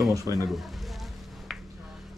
Co masz fajnego?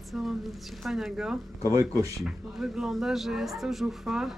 Co mam do dzisiaj fajnego? Kawałek kości. Bo wygląda, że jest to żuchwa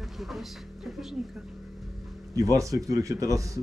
jakiegoś drapieżnika. I warstwy, których się teraz y,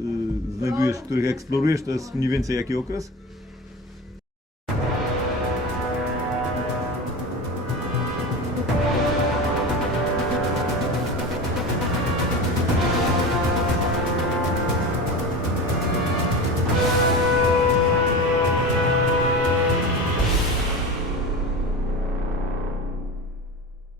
znajdujesz, których eksplorujesz, to jest mniej więcej jaki okres?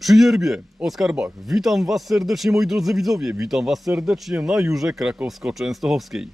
Przy yerbie o skarbach. Witam Was serdecznie moi drodzy widzowie. Witam Was serdecznie na Jurze Krakowsko-Częstochowskiej.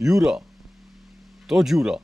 Jura. To dziura.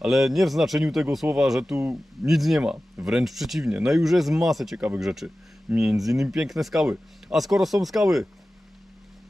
Ale nie w znaczeniu tego słowa, że tu nic nie ma. Wręcz przeciwnie. Na Jurze jest masę ciekawych rzeczy. Między innymi piękne skały. A skoro są skały,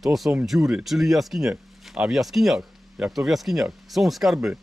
to są dziury, czyli jaskinie. A w jaskiniach, jak to w jaskiniach, są skarby.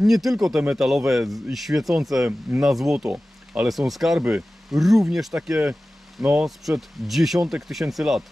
Nie tylko te metalowe i świecące na złoto, ale są skarby również takie, no, sprzed dziesiątek tysięcy lat.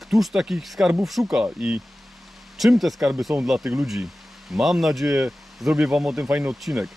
Któż takich skarbów szuka i czym te skarby są dla tych ludzi? Mam nadzieję, zrobię Wam o tym fajny odcinek.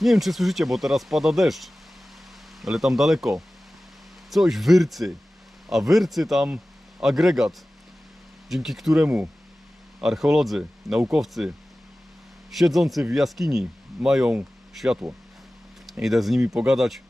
Nie wiem, czy słyszycie, bo teraz pada deszcz, ale tam daleko coś wyrcy, a wyrcy tam agregat, dzięki któremu archeolodzy, naukowcy siedzący w jaskini mają światło. Idę z nimi pogadać,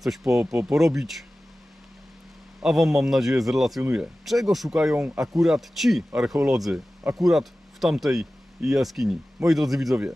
coś po, po, porobić, a Wam mam nadzieję zrelacjonuję, czego szukają akurat ci archeolodzy, akurat w tamtej jaskini. Moi drodzy widzowie,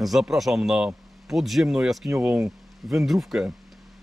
zapraszam na podziemno-jaskiniową wędrówkę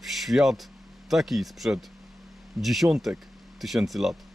w świat taki sprzed dziesiątek tysięcy lat.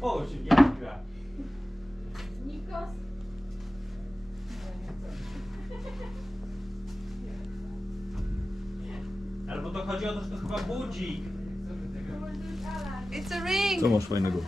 O, się nie gra. Nikos? Albo to chodzi o to, że to chyba budzik. It's a ring! Co masz fajnego?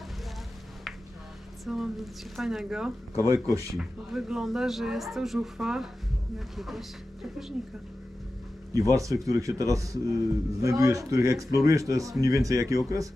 Co mam do dzisiaj fajnego? Kawałek kości. Wygląda, że jest to żuchwa jakiegoś drapieżnika. I warstwy, których się teraz y, znajdujesz, których eksplorujesz, to jest mniej więcej jaki okres?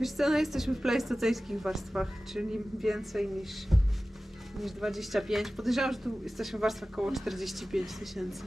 Wiesz co, no jesteśmy w pleistocejskich warstwach, czyli więcej niż, niż 25. Podejrzewam, że tu jesteśmy w warstwach około 45 tysięcy.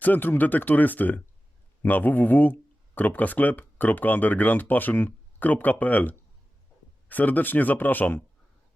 Centrum Detektorysty na www.sklep.undergroundpassion.pl Serdecznie zapraszam.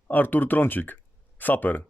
Artur Trącik, saper.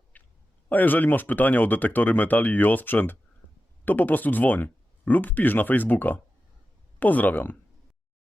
A jeżeli masz pytania o detektory metali i o sprzęt, to po prostu dzwoń lub pisz na Facebooka. Pozdrawiam.